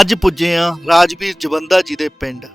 ਅੱਜ ਪੁੱਜੇ ਆ ਰਾਜਵੀਰ ਜਵੰਦਾ ਜੀ ਦੇ ਪਿੰਡ।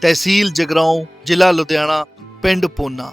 ਤਹਿਸੀਲ ਜਗਰਾਉਂ, ਜ਼ਿਲ੍ਹਾ ਲੁਧਿਆਣਾ, ਪਿੰਡ ਪੋਨਾ।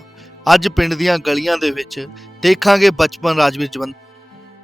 ਅੱਜ ਪਿੰਡ ਦੀਆਂ ਗਲੀਆਂ ਦੇ ਵਿੱਚ ਦੇਖਾਂਗੇ ਬਚਪਨ ਰਾਜਵੀਰ ਜਵੰਦਾ।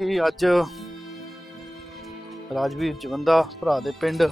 ਇਹ ਅੱਜ ਰਾਜਵੀਰ ਜਵੰਦਾ ਭਰਾ ਦੇ ਪਿੰਡ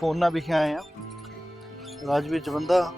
ਪੋਨਾ ਵਿਖੇ ਆਏ ਆ। ਰਾਜਵੀਰ ਜਵੰਦਾ,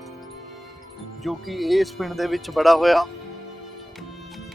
ਜੋ ਕਿ ਇਸ ਪਿੰਡ ਦੇ ਵਿੱਚ ਬੜਾ ਹੋਇਆ।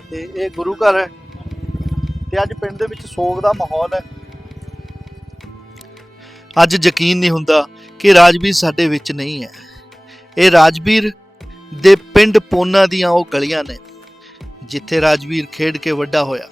ਤੇ ਇਹ ਗੁਰੂ ਘਰ ਹੈ। ਤੇ ਅੱਜ ਪਿੰਡ ਦੇ ਵਿੱਚ ਸੋਗ ਦਾ ਮਾਹੌਲ ਹੈ। ਅੱਜ ਯਕੀਨ ਨਹੀਂ ਹੁੰਦਾ ਕਿ ਰਾਜਵੀਰ ਸਾਡੇ ਵਿੱਚ ਨਹੀਂ ਹੈ। ਇਹ ਰਾਜਵੀਰ ਦੇ ਪਿੰਡ ਪੋਨਾ ਦੀਆਂ ਉਹ ਗਲੀਆਂ ਨੇ, ਜਿੱਥੇ ਰਾਜਵੀਰ ਖੇਡ ਕੇ ਵੱਡਾ ਹੋਇਆ।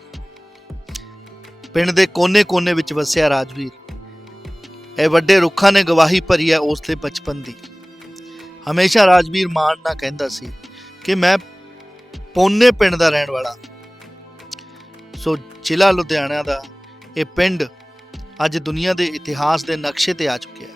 ਪਿੰਡ ਦੇ ਕੋਨੇ-ਕੋਨੇ ਵਿੱਚ ਵਸਿਆ ਰਾਜਵੀਰ। ਇਹ ਵੱਡੇ ਰੁੱਖਾਂ ਨੇ ਗਵਾਹੀ ਭਰੀ ਹੈ ਉਸ ਦੇ ਬਚਪਨ ਦੀ। ਹਮੇਸ਼ਾ ਰਾਜਵੀਰ ਮਾਣ ਨਾਲ ਕਹਿੰਦਾ ਸੀ ਕਿ ਮੈਂ ਪੋਨੇ ਪਿੰਡ ਦਾ ਰਹਿਣ ਵਾਲਾ। ਸੋ ਜ਼ਿਲ੍ਹਾ ਲੁਧਿਆਣਾ ਦਾ ਇਹ ਪਿੰਡ ਅੱਜ ਦੁਨੀਆ ਦੇ ਇਤਿਹਾਸ ਦੇ ਨਕਸ਼ੇ ਤੇ ਆ ਚੁੱਕਿਆ ਹੈ।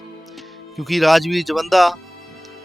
ਕਿਉਂਕਿ ਰਾਜਵੀਰ ਜਵੰਦਾ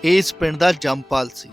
ਇਸ ਪਿੰਡ ਦਾ ਜੰਮਪਾਲ ਸੀ।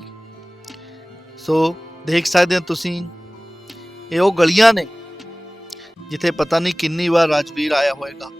ਸੋ ਦੇਖ ਸਕਦੇ ਹੋ ਤੁਸੀਂ, ਇਹ ਉਹ ਗਲੀਆਂ ਨੇ ਜਿੱਥੇ ਪਤਾ ਨਹੀਂ ਕਿੰਨੀ ਵਾਰ ਰਾਜਵੀਰ ਆਇਆ ਹੋਵੇਗਾ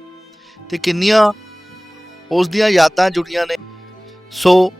ਤੇ ਕਿੰਨੀਆਂ ਉਸ ਦੀਆਂ ਯਾਦਾਂ ਜੁੜੀਆਂ ਨੇ। ਸੋ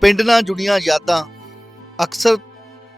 ਪਿੰਡ ਨਾਲ ਜੁੜੀਆਂ ਯਾਦਾਂ ਅਕਸਰ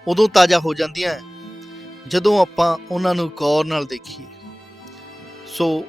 ਉਦੋਂ ਤਾਜ਼ਾ ਹੋ ਜਾਂਦੀਆਂ ਹੈ ਜਦੋਂ ਆਪਾਂ ਉਹਨਾਂ ਨੂੰ ਗੌਰ ਨਾਲ ਦੇਖੀਏ। ਸੋ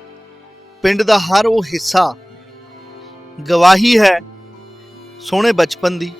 ਪਿੰਡ ਦਾ ਹਰ ਉਹ ਹਿੱਸਾ ਗਵਾਹੀ ਹੈ ਸੋਹਣੇ ਬਚਪਨ ਦੀ।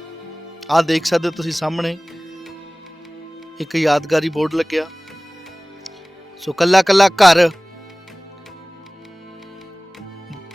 ਆਹ ਦੇਖ ਸਕਦੇ ਹੋ ਤੁਸੀਂ ਸਾਹਮਣੇ, ਇੱਕ ਯਾਦਗਾਰੀ ਬੋਰਡ ਲੱਗਿਆ। ਸੋ ਕੱਲਾ ਕੱਲਾ ਘਰ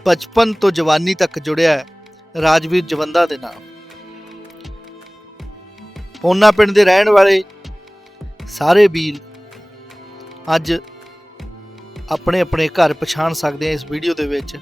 ਬਚਪਨ ਤੋਂ ਜਵਾਨੀ ਤੱਕ ਜੁੜਿਆ ਹੈ ਰਾਜਵੀਰ ਜਵੰਦਾ ਦੇ ਨਾਲ। ਪੋਨਾ ਪਿੰਡ ਦੇ ਰਹਿਣ ਵਾਲੇ ਸਾਰੇ ਵੀਰ ਅੱਜ ਆਪਣੇ ਆਪਣੇ ਘਰ ਪਛਾਣ ਸਕਦੇ ਆ ਇਸ ਵੀਡੀਓ ਦੇ ਵਿੱਚ।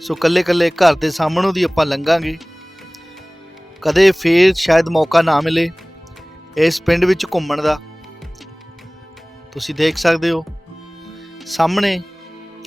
ਸੋ ਕੱਲੇ ਕੱਲੇ ਘਰ ਦੇ ਸਾਹਮਣੋਂ ਦੀ ਆਪਾਂ ਲੰਘਾਂਗੇ। ਕਦੇ ਫੇਰ ਸ਼ਾਇਦ ਮੌਕਾ ਨਾ ਮਿਲੇ ਇਸ ਪਿੰਡ ਵਿੱਚ ਘੁੰਮਣ ਦਾ। ਤੁਸੀਂ ਦੇਖ ਸਕਦੇ ਹੋ, ਸਾਹਮਣੇ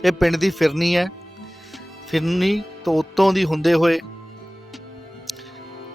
ਇਹ ਪਿੰਡ ਦੀ ਫਿਰਨੀ ਹੈ। ਫਿਰਨੀ ਤੋਂ ਉੱਤੋਂ ਦੀ ਹੁੰਦੇ ਹੋਏ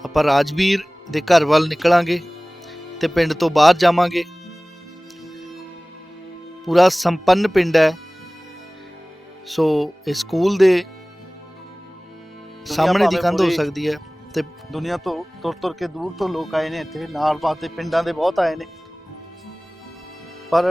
ਆਪਾਂ ਰਾਜਵੀਰ ਦੇ ਘਰ ਵੱਲ ਨਿਕਲਾਂਗੇ ਤੇ ਪਿੰਡ ਤੋਂ ਬਾਹਰ ਜਾਵਾਂਗੇ। ਪੂਰਾ ਸੰਪੰਨ ਪਿੰਡ ਹੈ। ਸੋ ਇਹ ਸਕੂਲ ਦੇ ਸਾਹਮਣੇ ਦੀ ਕੰਧ ਹੋ ਸਕਦੀ ਹੈ ਤੇ ਦੁਨੀਆ ਤੋਂ ਤੁਰ ਤੁਰ ਕੇ ਦੂਰ ਤੋਂ ਲੋਕ ਆਏ ਨੇ ਇੱਥੇ ਨਾਲ ਪਾਤੇ ਪਿੰਡਾਂ ਦੇ ਬਹੁਤ ਆਏ ਨੇ। ਪਰ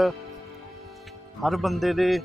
ਹਰ ਬੰਦੇ ਦੇ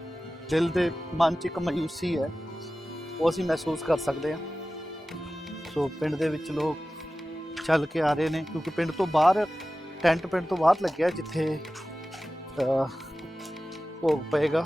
ਦਿਲ ਦੇ ਮਨ 'ਚ ਇੱਕ ਮਾਯੂਸੀ ਹੈ ਉਹ ਅਸੀਂ ਮਹਿਸੂਸ ਕਰ ਸਕਦੇ ਹਾਂ। ਸੋ ਪਿੰਡ ਦੇ ਵਿੱਚ ਲੋਕ ਚੱਲ ਕੇ ਆ ਰਹੇ ਨੇ ਕਿਉਂਕਿ ਪਿੰਡ ਤੋਂ ਬਾਹਰ ਟੈਂਟ ਪਿੰਡ ਤੋਂ ਬਾਹਰ ਲੱਗਿਆ ਜਿੱਥੇ ਭੋਗ ਪਏਗਾ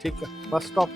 ਠੀਕ ਹੈ ਬਸ ਸਟਾਪ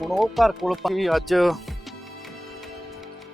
ਹੁਣ ਉਹ ਘਰ ਕੋਲ ਪਈ ਅੱਜ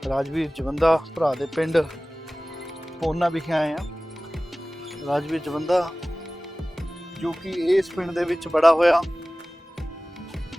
ਰਾਜਵੀਰ ਜਵੰਦਾ ਭਰਾ ਦੇ ਪਿੰਡ ਪੋਨਾ ਵਿਖੇ ਆਏ ਆ ਰਾਜਵੀਰ ਜਵੰਦਾ ਜੋ ਕਿ ਇਸ ਪਿੰਡ ਦੇ ਵਿੱਚ ਬੜਾ ਹੋਇਆ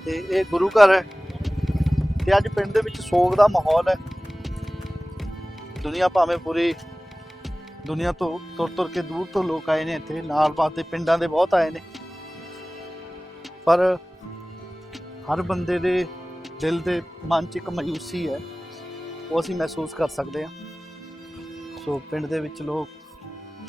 ਤੇ ਇਹ ਗੁਰੂ ਘਰ ਹੈ ਤੇ ਅੱਜ ਪਿੰਡ ਦੇ ਵਿੱਚ ਸੋਗ ਦਾ ਮਾਹੌਲ ਹੈ ਦੁਨੀਆ ਭਾਵੇਂ ਪੂਰੀ ਦੁਨੀਆ ਤੋਂ ਤੁਰ ਤੁਰ ਕੇ ਦੂਰ ਤੋਂ ਲੋਕ ਆਏ ਨੇ ਇੱਥੇ, ਨਾਲ ਪਾਤੇ ਪਿੰਡਾਂ ਦੇ ਬਹੁਤ ਆਏ ਨੇ। ਪਰ ਹਰ ਬੰਦੇ ਦੇ ਦਿਲ ਦੇ ਮਨ 'ਚ ਇੱਕ ਮਾਯੂਸੀ ਹੈ, ਉਹ ਅਸੀਂ ਮਹਿਸੂਸ ਕਰ ਸਕਦੇ ਹਾਂ। ਸੋ ਪਿੰਡ ਦੇ ਵਿੱਚ ਲੋਕ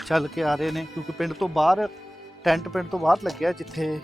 ਚੱਲ ਕੇ ਆ ਰਹੇ ਨੇ, ਕਿਉਂਕਿ ਪਿੰਡ ਤੋਂ ਬਾਹਰ, ਟੈਂਟ ਪਿੰਡ ਤੋਂ ਬਾਹਰ ਲੱਗਿਆ ਜਿੱਥੇ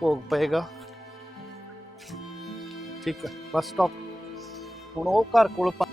ਭੋਗ ਪਏਗਾ। ਠੀਕ ਹੈ, ਬਸ ਸਟਾਪ। ਹੁਣ ਉਹ ਘਰ ਕੋਲ ਪ-